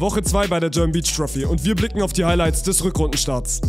Woche 2 bei der German Beach Trophy und wir blicken auf die Highlights des Rückrundenstarts.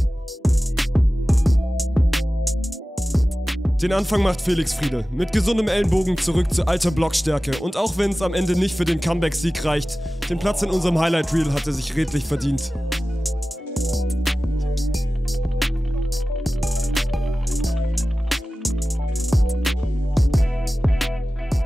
Den Anfang macht Felix Friede. Mit gesundem Ellenbogen zurück zu alter Blockstärke und auch wenn es am Ende nicht für den Comeback-Sieg reicht, den Platz in unserem Highlight Reel hat er sich redlich verdient.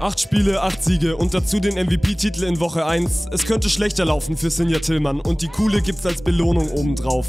Acht Spiele, acht Siege und dazu den MVP-Titel in Woche 1. Es könnte schlechter laufen für Sinja Tillmann und die Kuhle gibt's als Belohnung obendrauf.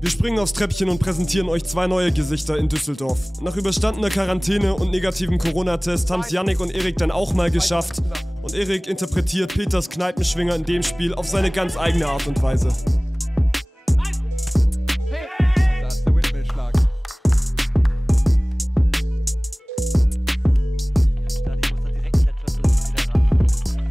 Wir springen aufs Treppchen und präsentieren euch zwei neue Gesichter in Düsseldorf. Nach überstandener Quarantäne und negativen Corona-Test haben es Yannick und Erik dann auch mal geschafft. Und Erik interpretiert Peters Kneipenschwinger in dem Spiel auf seine ganz eigene Art und Weise.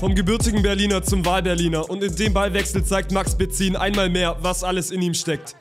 Vom gebürtigen Berliner zum Wahlberliner und in dem Ballwechsel zeigt Max Bezin einmal mehr, was alles in ihm steckt.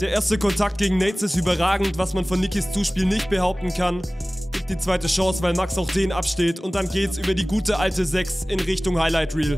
Der erste Kontakt gegen Nates ist überragend, was man von Nikis Zuspiel nicht behaupten kann. Gibt die zweite Chance, weil Max auch den absteht und dann geht's über die gute alte 6 in Richtung Highlight Reel.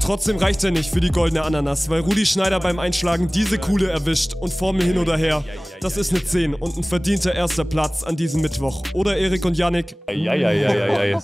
Und trotzdem reicht er nicht für die goldene Ananas, weil Rudi Schneider beim Einschlagen diese Kuhle erwischt und Formel hin oder her. Das ist eine 10 und ein verdienter erster Platz an diesem Mittwoch. Oder Erik und Yannick? Ja, ja, ja, ja, ja.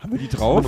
Haben wir die drauf?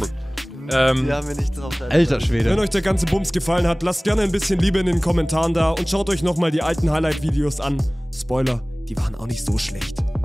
Ähm, Wir haben wir nicht drauf. Alter Wenn Schwede. euch der ganze Bums gefallen hat, lasst gerne ein bisschen Liebe in den Kommentaren da und schaut euch nochmal die alten Highlight-Videos an. Spoiler, die waren auch nicht so schlecht.